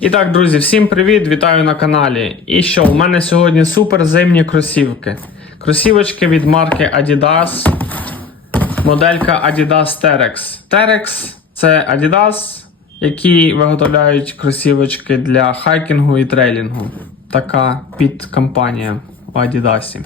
І так, друзі, всім привіт! Вітаю на каналі. І що, у мене сьогодні супер зимні кросівки. Кросівочки від марки Adidas. Моделька Adidas Terex. Terex це Adidas, які виготовляють кросівочки для хайкінгу і трейлінгу. Така підкомпанія в Adidas.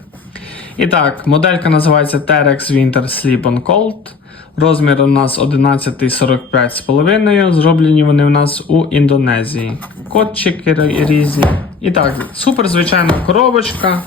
І так, моделька називається Terex Winter Sleep on Cold. Розмір у нас 11,45,5. Зроблені вони у нас у Індонезії. Котчики різні. І так, супер звичайна коробочка.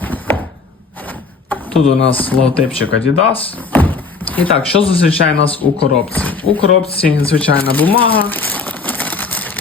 Тут у нас логотипчик Adidas. І так, що зустрічає нас у коробці? У коробці звичайна бумага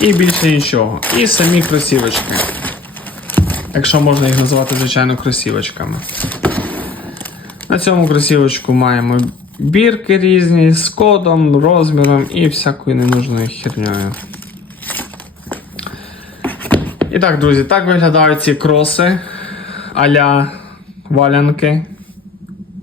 і більше нічого. І самі кросівочки. Якщо можна їх називати, звичайно, кросівочками. На цьому кросівочку маємо бірки різні з кодом, розміром і всякою ненужною херньою. І так, друзі, так виглядають ці кроси а-ля валянки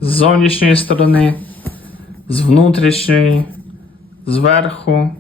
з зовнішньої сторони, з внутрішньої, зверху,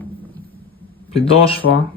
підошва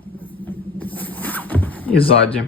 і ззаді.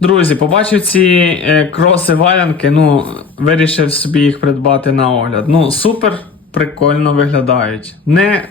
Друзі, побачив ці е, кроси валянки, ну, вирішив собі їх придбати на огляд. Ну, супер прикольно виглядають. Не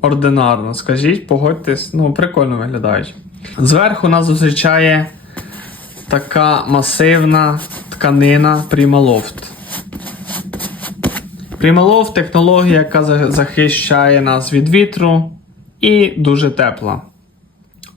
ординарно, скажіть, погодьтесь, ну, прикольно виглядають. Зверху нас зустрічає така масивна тканина Primaloft. Primaloft технологія, яка захищає нас від вітру і дуже тепла.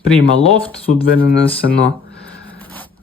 Prima Loft, тут винесено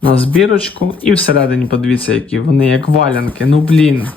на збірочку. І всередині, подивіться, які вони як валянки. Ну, блін.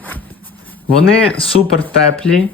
Вони супер теплі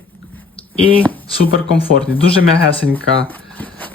і супер комфортні. Дуже м'ягесенька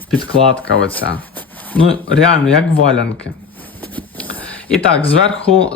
підкладка оця. Ну, реально, як валянки. І так, зверху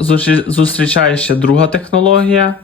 зустрічає ще друга технологія.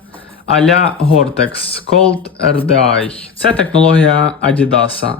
Аля Gore-Tex Cold RDI. Це технологія Adidas.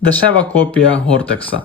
Дешева копія Gore-Tex.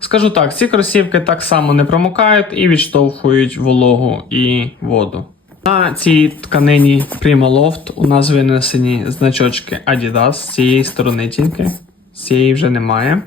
Скажу так, ці кросівки так само не промокають і відштовхують вологу і воду. На цій тканині Primaloft у нас винесені значочки Adidas з цієї сторони тільки, цієї вже немає.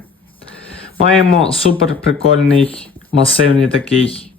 Маємо супер прикольний масивний такий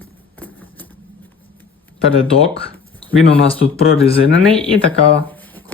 передок. Він у нас тут прорізинений і така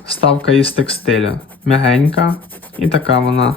вставка із текстилю. Мягенька і така вона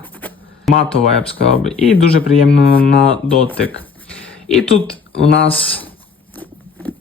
матова, я б сказав. І дуже приємно на дотик. І тут у нас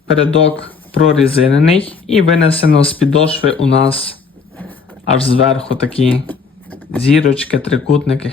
передок прорізинений і винесено з підошви у нас аж зверху такі зірочки, трикутники,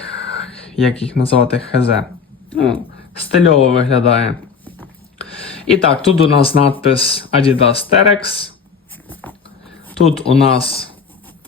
як їх називати, хз. Ну, стильово виглядає. І так, тут у нас надпис Adidas Terex. Тут у нас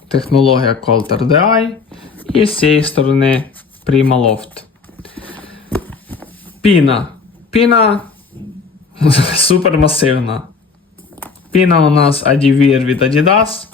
технологія Colt RDI. І з цієї сторони Primaloft. Піна. Піна супер масивна. Піна у нас Adivir від Adidas.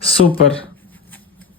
Супер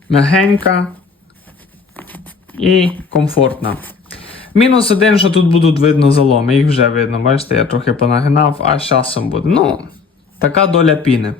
мягенька і комфортна. Мінус один, що тут будуть видно заломи. Їх вже видно, бачите, я трохи понагинав, а з часом буде. Ну, така доля піни.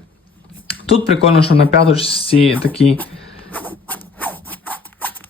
Тут прикольно, що на п'яточці такі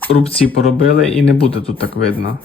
рубці поробили і не буде тут так видно.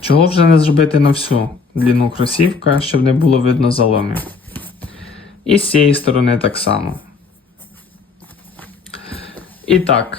Чого вже не зробити на всю длину кросівка, щоб не було видно заломів. І з цієї сторони так само. І так,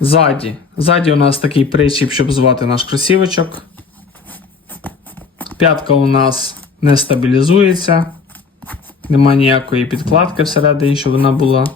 ззаді. Ззаді у нас такий причіп, щоб звати наш кросівочок. П'ятка у нас не стабілізується. Нема ніякої підкладки всередині, щоб вона була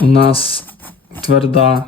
у нас тверда.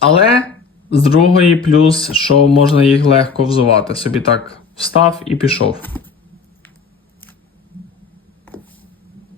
Але з другої плюс, що можна їх легко взувати. Собі так встав і пішов.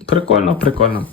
Прикольно, прикольно.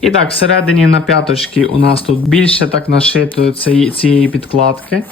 І так, всередині на п'яточки у нас тут більше так нашито цієї, підкладки.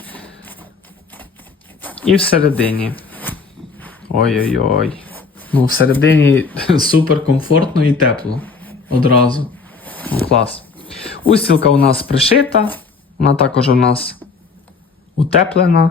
І всередині. Ой-ой-ой. Ну, всередині супер комфортно і тепло. Одразу. Ну, клас. Устілка у нас пришита. Вона також у нас утеплена.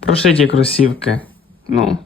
Прошиті кросівки. Ну,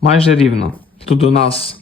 майже рівно. Тут у нас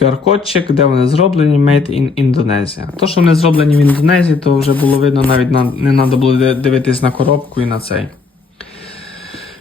QR-кодчик, де вони зроблені, Made in Indonesia. То, що вони зроблені в Індонезії, то вже було видно, навіть на, не треба було дивитись на коробку і на цей.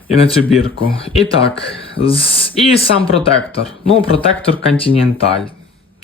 І на цю бірку. І так. З, і сам протектор. Ну, протектор Continental.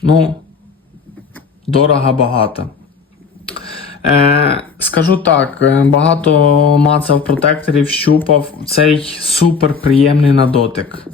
Ну, дорого багато. Е, скажу так, е, багато мацав протекторів, щупав. Цей супер приємний на дотик.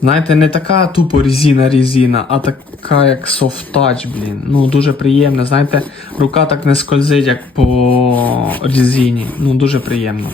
Знаєте, не така тупо резина резина, а така як touch, блін. Ну, дуже приємна. Знаєте, рука так не скользить, як по резині. Ну, дуже приємно.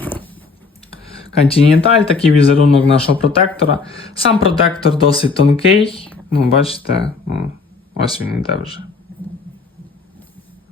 Continental, такий візерунок нашого протектора. Сам протектор досить тонкий. Ну, бачите, ну, ось він іде вже.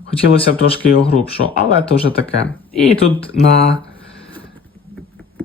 Хотілося б трошки його грубшого, але то вже таке. І тут на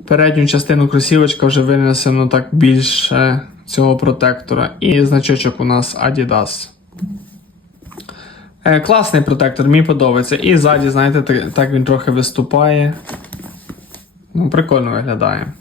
передню частину кросівочка вже винесено так більше цього протектора. І значочок у нас Adidas. Е, класний протектор, мені подобається. І ззаді, знаєте, так, так він трохи виступає. Ну, прикольно виглядає.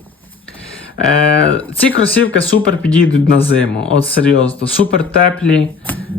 Е, ці кросівки супер підійдуть на зиму. От серйозно, супер теплі.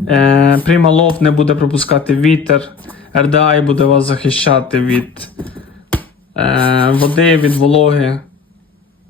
Е, Primaloft не буде пропускати вітер. RDI буде вас захищати від е, води, від вологи.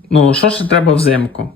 Ну, що ще треба взимку?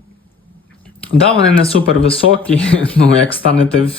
Да, вони не супер високі. Ну, як станете в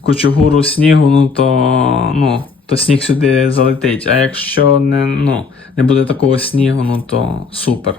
кучугуру снігу, ну то, ну, то сніг сюди залетить. А якщо не, ну, не буде такого снігу, ну то супер.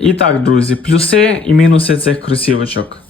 І так, друзі, плюси і мінуси цих кросівочок.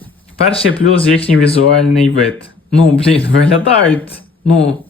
Перший плюс їхній візуальний вид. Ну, блін, виглядають, ну.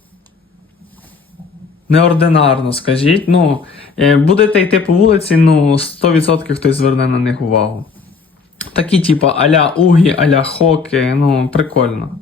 Неординарно, скажіть. Ну, е, будете йти по вулиці, ну, 100% хтось зверне на них увагу. Такі, типа, аля угі, аля хоки, ну, прикольно.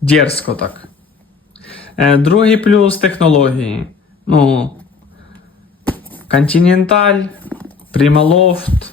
Дерзко так. Е, другий плюс технології. Ну, Continental, Primaloft,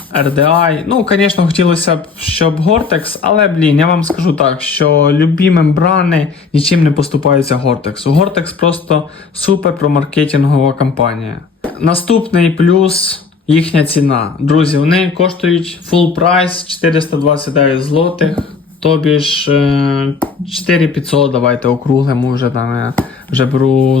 RDI. Ну, звісно, хотілося б, щоб Gore-Tex, але, блін, я вам скажу так, що любі мембрани нічим не поступаються Gore-Tex. Gore-Tex просто супер промаркетингова компанія. Наступний плюс їхня ціна. Друзі, вони коштують full прайс 429 злотих. Тобі ж е, 4500, давайте округлимо вже там. Я вже беру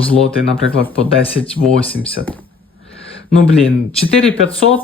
злоти, наприклад, по 1080. Ну, блін, 4500,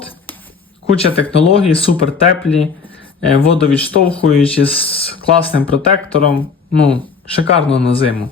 куча технологій, супер теплі, е, водовідштовхуючі з класним протектором. Ну, шикарно на зиму.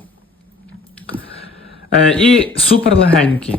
Е, і супер легенькі.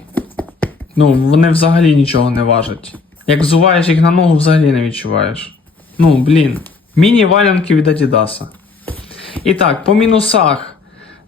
Ну, вони взагалі нічого не важать. Як взуваєш їх на ногу, взагалі не відчуваєш. Ну, блін. Міні-валянки від Adidas. І так, по мінусах.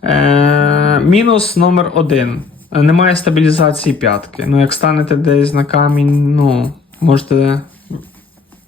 Е, мінус номер один. Немає стабілізації п'ятки. Ну, як станете десь на камінь, ну, можете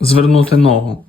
звернути ногу.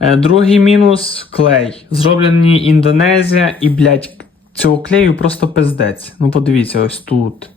Е, другий мінус клей. Зроблені Індонезія і, блядь, цього клею просто пиздець. Ну, подивіться, ось тут.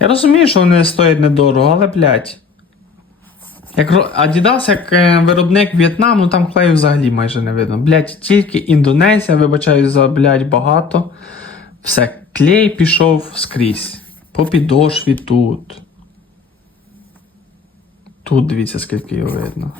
Я розумію, що вони стоять недорого, але, блядь. Як Adidas, як е, виробник В'єтнам, ну там клею взагалі майже не видно. Блять, тільки Індонезія, вибачаю за блять багато. Все, клей пішов скрізь. По підошві тут. Тут дивіться, скільки його видно.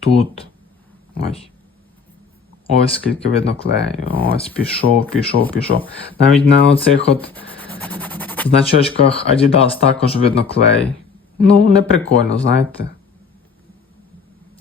Тут. Ой. Ось скільки видно клею. Ось пішов, пішов, пішов. Навіть на оцих от значочках Adidas також видно клей. Ну, не прикольно, знаєте.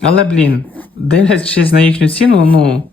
Але, блін, дивлячись на їхню ціну, ну,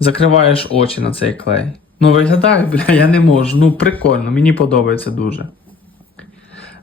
закриваєш очі на цей клей. Ну, виглядає, бля, я не можу. Ну, прикольно, мені подобається дуже.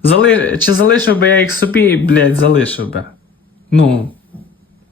Зали... Чи залишив би я їх собі, блядь, залишив би. Ну,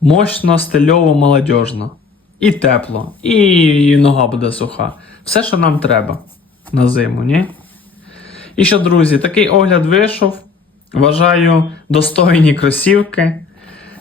мощно, стильово, молодіжно. І тепло, і нога буде суха. Все, що нам треба на зиму, ні? І що, друзі, такий огляд вийшов. Вважаю достойні кросівки.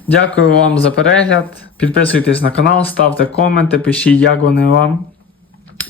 Дякую вам за перегляд. Підписуйтесь на канал, ставте коменти, пишіть, як вони вам.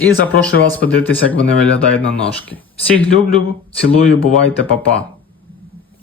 І запрошую вас подивитися, як вони виглядають на ножки. Всіх люблю, цілую, бувайте, папа.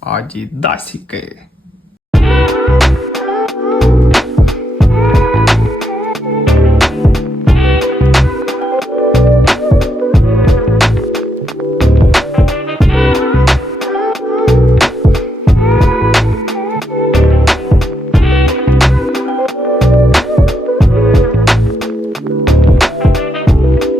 Адідасіки.